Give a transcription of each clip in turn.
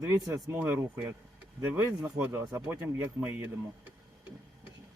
Дивіться смуги руху, як де ви знаходилися, а потім як ми їдемо.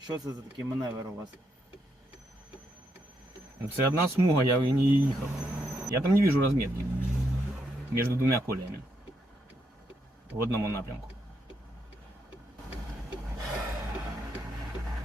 Що це за такий маневр у вас? Це одна смуга, я в ній їхав. Я там не вижу розмітки між двома коліями. В одному напрямку.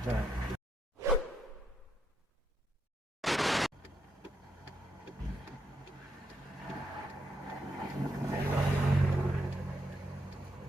Так.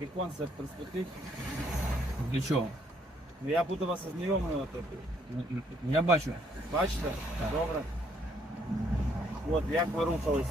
Віконце перспектив. Для чого? Ну я буду вас ознайомлювати. Я бачу. Бачите? Так. Добре. От, як ви рухались.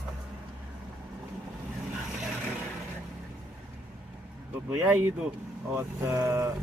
Тобто я їду, от, е,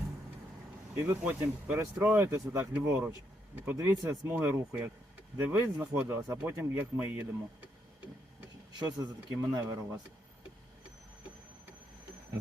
і ви потім перестроїтеся так ліворуч. І подивіться смуги руху, як, де ви знаходилися, а потім як ми їдемо. Що це за такий маневр у вас?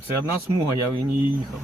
Це одна смуга, я в ней їхав.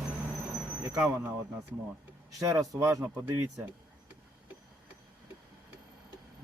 Яка вона одна смуга? Ще раз уважно подивіться.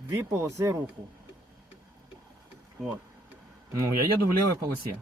Дві полоси руху. От. Ну, я їду в лівій полосі.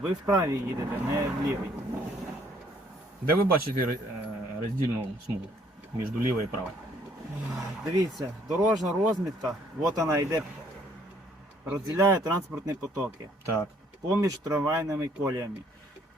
Ви вправі їдете, не в лівій. Де ви бачите е, роздільну смугу між лівою і правою? Дивіться, дорожня розмітка, от вона йде, розділяє транспортні потоки Так. поміж трамвайними коліями.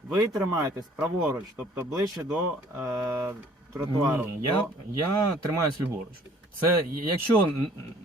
Ви тримаєтесь праворуч, тобто ближче до е, тротуару. Ні, я, До- я тримаюсь ліворуч. Це якщо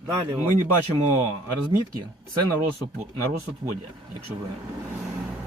Далі, ми не бачимо розмітки, це на розсуд, на розсуд водія, якщо ви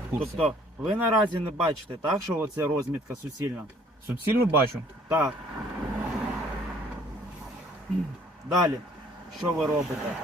в курсі. Тобто ви наразі не бачите, так, що оце розмітка суцільна? Суцільно бачу. Так. Далі. Що ви робите?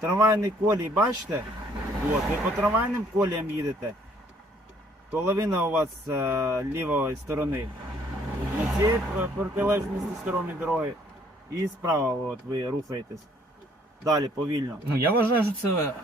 Трамвайний колій бачите? От, ви по трамвайним коліям їдете. Половина у вас е, лівої сторони. На цій протилежній стороні дороги. І справа от, ви рухаєтесь. Далі повільно. Ну, я вважаю, що це е,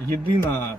єдина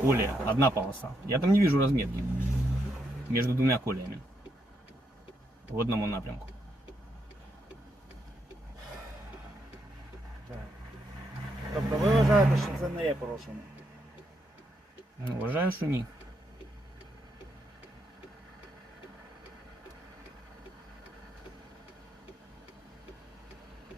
колія, одна полоса. Я там не вижу розмітки між двома коліями. В одному напрямку. Тобто ви вважаєте, що це не є порушення? Вважаю, що ні.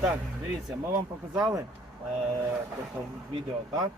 Так, дивіться, ми вам показали тобто, відео, так?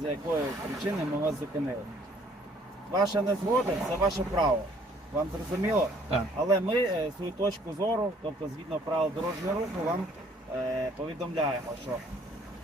З якої причини ми вас зупинили. Ваша незгода це ваше право. Вам зрозуміло? Так. Але ми е, свою точку зору, тобто згідно правил дорожнього руху, вам е, повідомляємо, що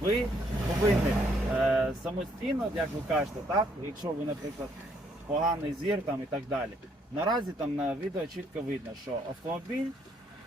ви повинні е, самостійно, як ви кажете, так, якщо ви, наприклад, поганий зір там і так далі. Наразі там на відео чітко видно, що автомобіль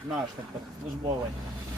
наш, тобто службовий,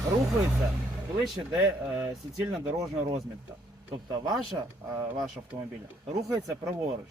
рухається ближче, де е, суцільна дорожня розмітка. Тобто ваша, е, ваш автомобіль рухається праворуч.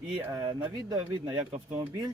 І е, на відео видно, як автомобіль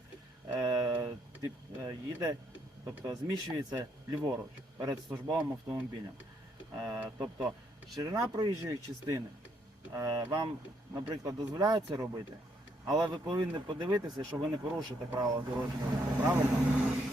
їде, тобто зміщується ліворуч перед службовим автомобілем. Тобто ширина проїжджої частини вам, наприклад, дозволяє це робити, але ви повинні подивитися, що ви не порушите правила дорожнього руху. Правильно?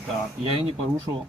Так. Я і не порушував.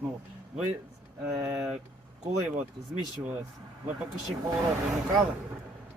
Ну, ви е, коли от зміщувались, ви поки ще повороти вмикали,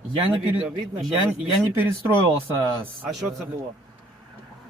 Я На не, відео пере... видно, що я, ви я не зміщуєте. перестроювався. з- а що це було?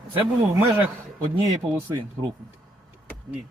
Це було в межах однієї полоси руху. Ні.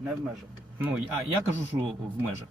Не в межах. Ну, я, я кажу, що в межах.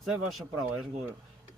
Це ваше право, я ж говорю.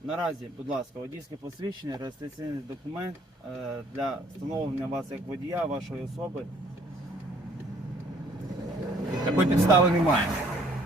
Наразі, будь ласка, водійське посвідчення, реєстраційний документ е, для встановлення вас як водія, вашої особи. Такої підстави немає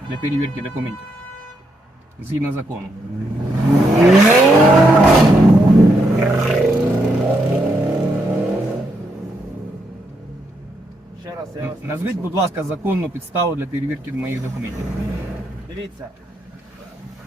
для перевірки документів. Згідно закону. Ще раз я вас Назвіть, будь ласка, законну підставу для перевірки моїх документів. Дивіться,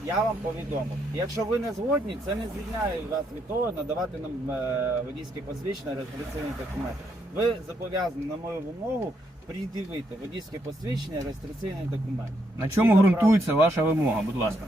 я вам повідомив. Якщо ви не згодні, це не звільняє вас від того надавати нам е, водійське посвідчення, реєстраційний документ. Ви зобов'язані на мою вимогу пред'явити водійське посвідчення, реєстраційний документ. На чому Згідно ґрунтується ваша вимога, будь ласка?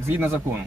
Згідно закону.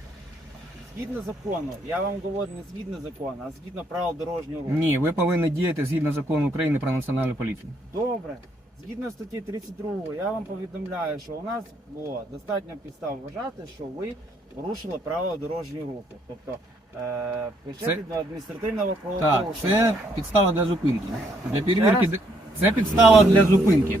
згідно закону, я вам говорю не згідно закону, а згідно правил дорожнього руху. Ні, ви повинні діяти згідно закону України про національну поліцію. Добре. Згідно статті 32, я вам повідомляю, що у нас було достатньо підстав вважати, що ви порушили правила дорожнього руху. Тобто е, причетні до адміністративного Так, правопорушення. це підстава для зупинки. Для перевірки д- це підстава для зупинки.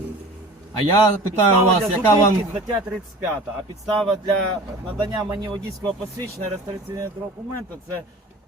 А я питаю вас, для яка зупинки вам стаття 35, а підстава для надання мені водійського посвідчення реєстраційного документу це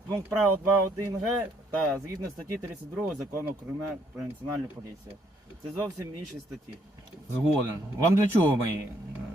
пункт правил 2.1 г та згідно статті 32 закону України про національну поліцію. Це зовсім інші статті. згоден. Вам для чого мої е,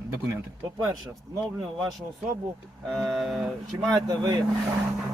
документи? По-перше, встановлюємо вашу особу. Е, чи маєте ви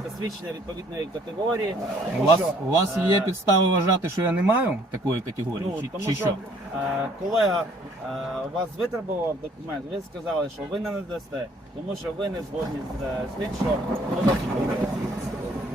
посвідчення відповідної категорії? Тому У вас, що, у вас е, є підстави вважати, що я не маю такої категорії? Ну, чи, тому чи що, що? Е, колега е, у вас витребував документ, ви сказали, що ви не надасте, тому що ви не згодні з, е, з тим, що вас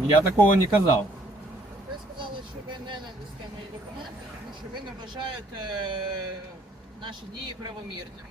Я такого не казав. Ви сказали, що ви не надасте мої документи, тому що ви не вважаєте е, наші дії правомірними.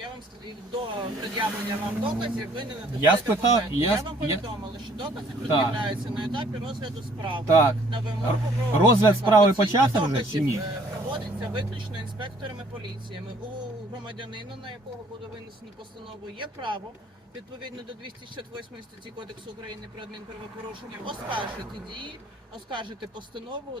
Я вам сказала, до пред'явлення вам доказів ви не надасте Я спитав- документи. я Я, сп- вам я- повідомила, що докази пред'являються на етапі розгляду справи. Так. На вимогу Р- про розгляд справи почався вже чи ні? е, Проводиться виключно інспекторами поліціями. У громадянина, на якого буде винесено постанову, є право відповідно до 268 статті Кодексу України про адмінправопорушення оскаржити дії, оскаржити постанову у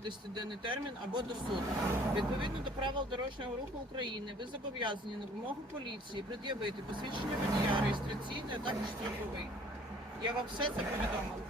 10-денний термін або до суду. Відповідно до правил дорожнього руху України, ви зобов'язані на вимогу поліції пред'явити посвідчення водія реєстраційне, а також страховий. Я вам все це повідомила.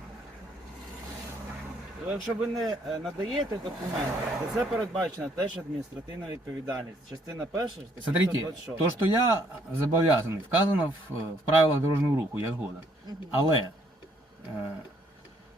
Якщо ви не е, надаєте документи, то це передбачена теж адміністративна відповідальність. Частина перша, статті Смотрите, 126. то, що я зобов'язаний, вказано в, в правилах дорожнього руху, я згоден. Але е,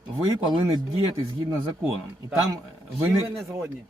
ви повинні діяти згідно з законом. І Так. там е, ви Чим ви не не згодні?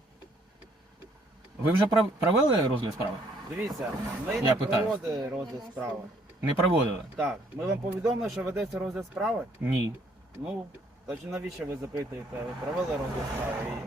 ви вже пров- провели розгляд справи? Дивіться, ми Я не питаю. проводили розгляд справи. Не проводили? Так, ми вам повідомили, що ведеться розгляд справи. Ні. Ну, тоді навіщо ви запитуєте? Ви провели розгляд справи? І-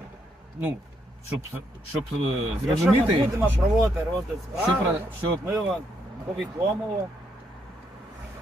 Ну, щоб, щоб е, Якщо ми зрозуміти, будемо проводити розгляд що, справи, про- що ми вам повідомимо.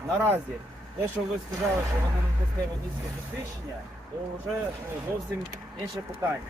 Наразі, те, що ви сказали, що ви не надасте водійське посвідчення, то вже е, зовсім інше питання.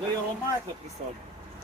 Ви його маєте при собі?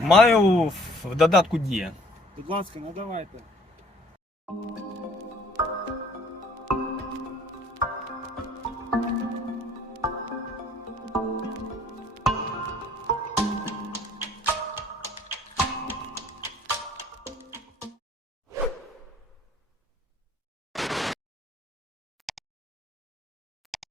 маю в додатку дія. Будь ласка, надавайте.